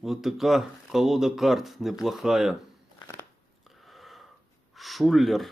Вот така колода карт неплохая. Шуллер.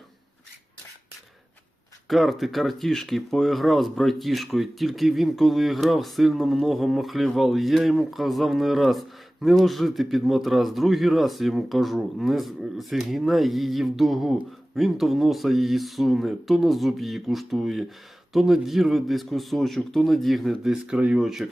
Карти, картішки, поіграв з братішкою. Тільки він, коли грав, сильно много махлівав. Я йому казав не раз не ложити під матрас. Другий раз йому кажу, не з- згинай її в дугу. Він то в носа її суне, то на зуб її куштує, то надірве десь кусочок, то надігне десь крайочок.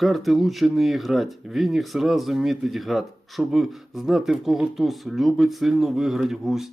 В карти лучше не іграть, він їх сразу мітить гад. Щоб знати в кого туз, любить сильно виграть гусь.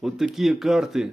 От такі карти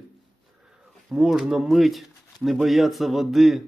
можна мить, не бояться води.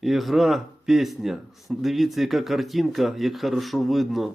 Ігра, пісня. Дивіться, яка картинка, як хорошо видно.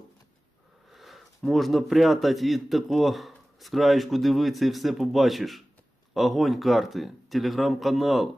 Можна прятати і тако з краєчку дивитися і все побачиш. Огонь карти. Телеграм-канал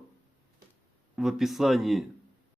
в описании.